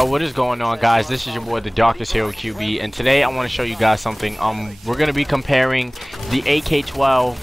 Yo, what is going on guys? This is your boy the Darkest Hero QB and today I want to show you guys something. Um we're going to be comparing the AK-12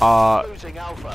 uh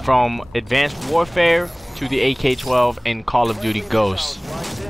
from Advanced Warfare to the AK-12 in Call of Duty Ghosts.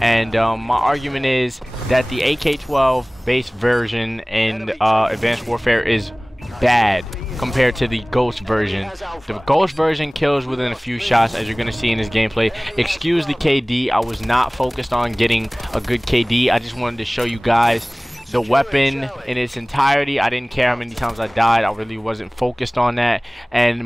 And um, my argument is that the AK-12 base version in uh, Advanced Warfare is bad compared to the Ghost version. The Ghost version kills within a few shots, as you're going to see in this gameplay. Excuse the KD. I was not focused on getting a good KD. I just wanted to show you guys the weapon in its entirety. I didn't care how many times I died. I really wasn't focused on that. And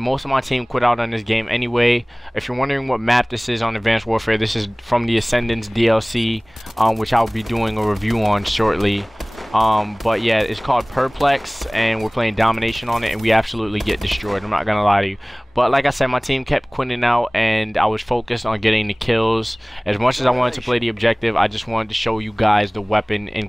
most of my team quit out on this game anyway. If you're wondering what map this is on Advanced Warfare, this is from the Ascendance DLC, um, which I'll be doing a review on shortly. Um, but yeah, it's called Perplex, and we're playing Domination on it, and we absolutely get destroyed. I'm not gonna lie to you. But like I said, my team kept quitting out, and I was focused on getting the kills. As much as I wanted to play the objective, I just wanted to show you guys the weapon in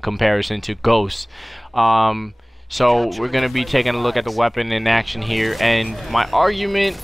comparison to Ghost. Um, so we're gonna be taking a look at the weapon in action here, and my argument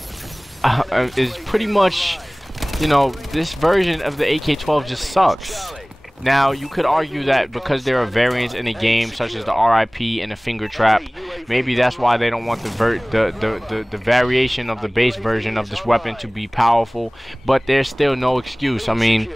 uh, is pretty much, you know, this version of the AK-12 just sucks. Now, you could argue that because there are variants in the game, such as the RIP and the finger trap, maybe that's why they don't want the, the, the, the, the variation of the base version of this weapon to be powerful, but there's still no excuse. I mean,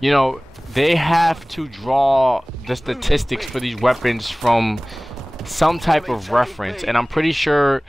you know, they have to draw the statistics for these weapons from some type of reference and I'm pretty sure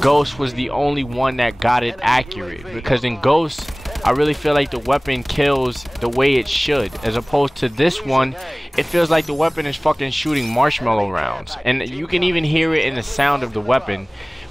Ghost was the only one that got it accurate because in Ghost I really feel like the weapon kills the way it should. As opposed to this one, it feels like the weapon is fucking shooting marshmallow rounds. And you can even hear it in the sound of the weapon.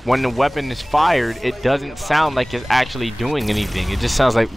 When the weapon is fired, it doesn't sound like it's actually doing anything. It just sounds like...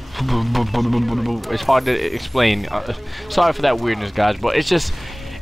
It's hard to explain. Uh, sorry for that weirdness, guys. But it's just...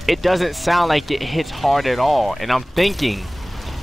It doesn't sound like it hits hard at all. And I'm thinking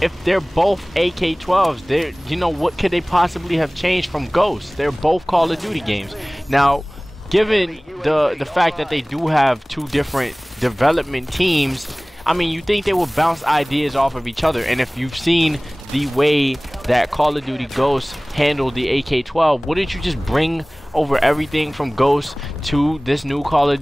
if they're both AK-12s, they're you know what could they possibly have changed from Ghost? They're both Call of Duty games. Now, given the the fact that they do have two different development teams, I mean, you think they would bounce ideas off of each other. And if you've seen the way that Call of Duty Ghost handled the AK-12, wouldn't you just bring over everything from Ghost to this new Call of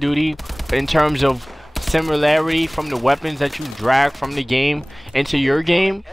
Duty in terms of similarity from the weapons that you drag from the game into your game.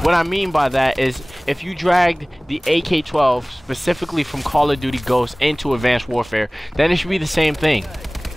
What I mean by that is if you dragged the AK-12 specifically from Call of Duty Ghosts into Advanced Warfare, then it should be the same thing.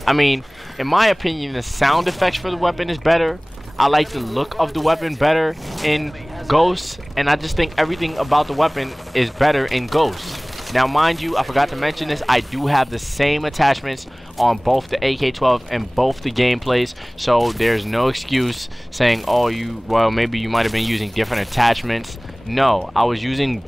I mean, in my opinion, the sound effects for the weapon is better. I like the look of the weapon better in Ghosts, and I just think everything about the weapon is better in Ghosts. Now, mind you, I forgot to mention this. I do have the same attachments on both the AK-12 and both the gameplays. So there's no excuse saying, oh, you, well, maybe you might have been using different attachments. No, I was using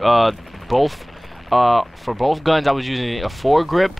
uh, both, uh, for both guns, I was using a foregrip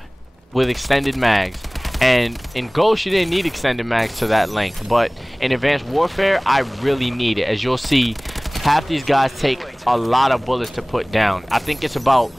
with extended mags. And in Ghost, you didn't need extended mags to that length. But in Advanced Warfare, I really need it. As you'll see, half these guys take a lot of bullets to put down. I think it's about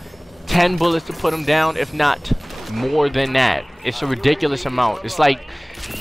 10 bullets to put them down, if not more than that. It's a ridiculous amount. It's like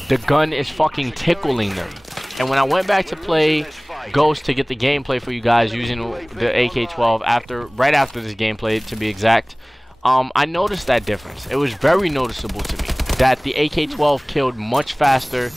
the gun is fucking tickling them. And when I went back to play Ghost to get the gameplay for you guys using the AK-12 after, right after this gameplay to be exact, um, I noticed that difference. It was very noticeable to me that the AK-12 killed much faster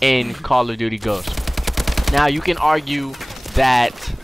in Call of Duty Ghost. Now you can argue that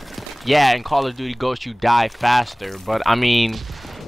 yeah, in Call of Duty Ghost you die faster, but I mean,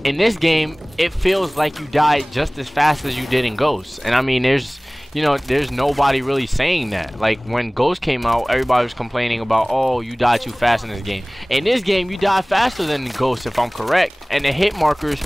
in this game, it feels like you die just as fast as you did in Ghost. And I mean, there's, you know, there's nobody really saying that. Like, when Ghost came out, everybody was complaining about, oh, you die too fast in this game. In this game, you die faster than Ghost, if I'm correct. And the hit markers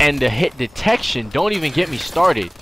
and the hit detection don't even get me started.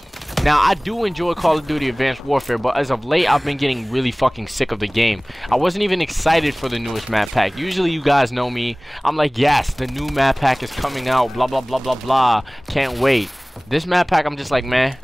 Now, I do enjoy Call of Duty Advanced Warfare, but as of late, I've been getting really fucking sick of the game. I wasn't even excited for the newest map pack. Usually, you guys know me. I'm like, yes, the new map pack is coming out, blah, blah, blah, blah, blah. Can't wait. This map pack, I'm just like, man.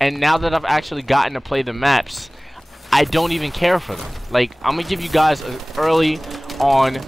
And now that I've actually gotten to play the maps, I don't even care for them. Like, I'm going to give you guys an early on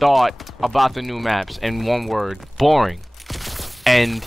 thought about the new maps in one word. Boring. And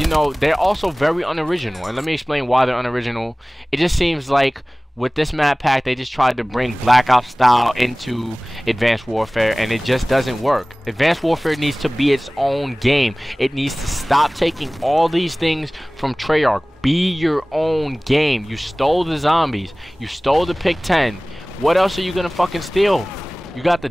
you know, they're also very unoriginal. And let me explain why they're unoriginal. It just seems like with this map pack, they just tried to bring Black Ops style into Advanced Warfare, and it just doesn't work. Advanced Warfare needs to be its own game. It needs to stop taking all these things from Treyarch. be your own game. You stole the zombies. You stole the pick 10. What else are you gonna fucking steal? You got the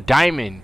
diamond.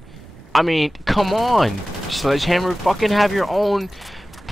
I mean, come on. Sledgehammer, fucking have your own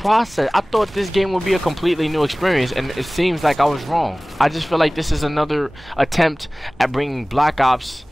process. I thought this game would be a completely new experience, and it seems like I was wrong. I just feel like this is another attempt at bringing Black Ops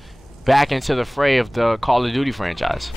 back into the fray of the Call of Duty franchise.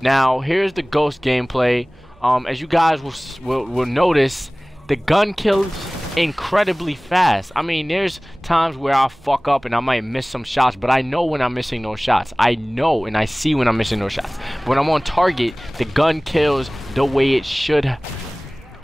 Now, here's the Ghost gameplay. Um, as you guys will, will, will notice, the gun kills incredibly fast. I mean, there's times where I'll fuck up and I might miss some shots, but I know when I'm missing those shots. I know and I see when I'm missing those shots. When I'm on target, the gun kills the way it should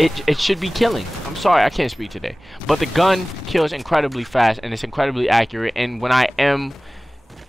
it, it should be killing. I'm sorry, I can't speak today. But the gun kills incredibly fast and it's incredibly accurate. And when I am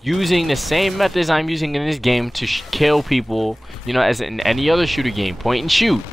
using the same methods I'm using in this game to kill people, you know, as in any other shooter game, point and shoot.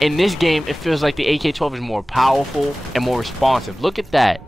In this game, it feels like the AK-12 is more powerful and more responsive. Look at that.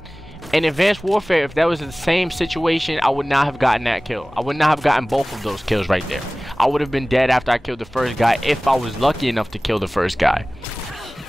In Advanced Warfare, if that was the same situation, I would not have gotten that kill. I would not have gotten both of those kills right there. I would have been dead after I killed the first guy if I was lucky enough to kill the first guy.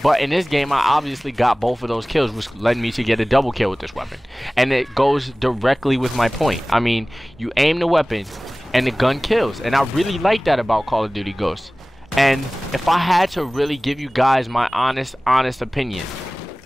But in this game, I obviously got both of those kills, which led me to get a double kill with this weapon. And it goes directly with my point. I mean, you aim the weapon, and the gun kills. And I really like that about Call of Duty Ghosts. And if I had to really give you guys my honest, honest opinion,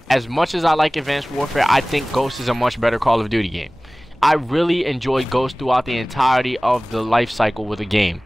as much as I like Advanced Warfare, I think Ghost is a much better Call of Duty game. I really enjoyed Ghost throughout the entirety of the life cycle with the game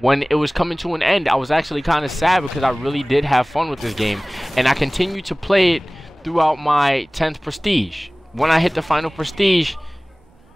when it was coming to an end, I was actually kind of sad because I really did have fun with this game. And I continued to play it throughout my 10th Prestige. When I hit the final Prestige,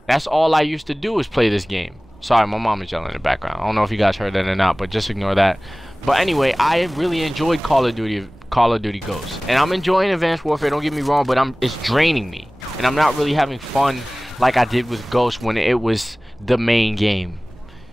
that's all I used to do is play this game. Sorry, my mom is yelling in the background. I don't know if you guys heard that or not, but just ignore that. But anyway, I really enjoyed Call of Duty Call of Duty Ghosts. And I'm enjoying Advanced Warfare, don't get me wrong, but I'm it's draining me. And I'm not really having fun like I did with Ghost when it was the main game.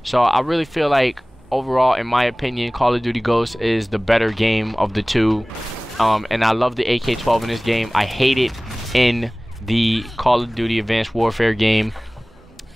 So I really feel like overall, in my opinion, Call of Duty Ghosts is the better game of the two. Um, and I love the AK-12 in this game. I hate it in the Call of Duty Advanced Warfare game.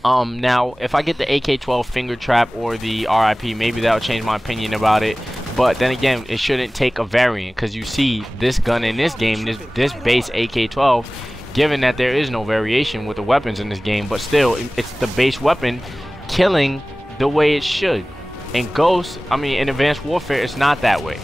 Um, now, if I get the AK-12 finger trap or the RIP, maybe that'll change my opinion about it. But then again, it shouldn't take a variant because you see this gun in this game, this this base AK-12, given that there is no variation with the weapons in this game, but still, it's the base weapon killing the way it should. In Ghost, I mean, in Advanced Warfare, it's not that way.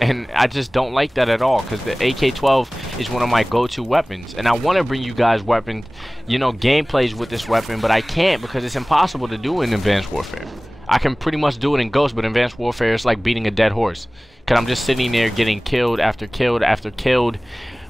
And I just don't like that at all because the AK-12 is one of my go-to weapons. And I want to bring you guys weapon, you know, gameplays with this weapon, but I can't because it's impossible to do in Advanced Warfare. I can pretty much do it in Ghost, but in Advanced Warfare, it's like beating a dead horse. Because I'm just sitting there getting killed after killed after killed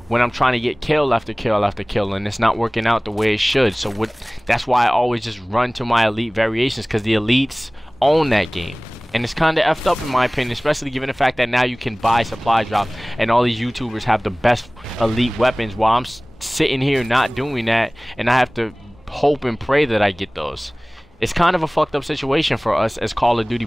when I'm trying to get kill after kill after kill and it's not working out the way it should. So what, that's why I always just run to my elite variations because the elites own that game. And it's kind of effed up in my opinion, especially given the fact that now you can buy supply drops and all these YouTubers have the best elite weapons while I'm sitting here not doing that and I have to hope and pray that I get those. It's kind of a fucked up situation for us as Call of Duty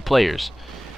players.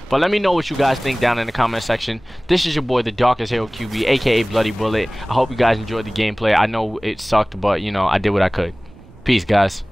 But let me know what you guys think down in the comment section. This is your boy, the Darkest Hero QB, aka Bloody Bullet. I hope you guys enjoyed the gameplay. I know it sucked, but, you know, I did what I could. Peace, guys.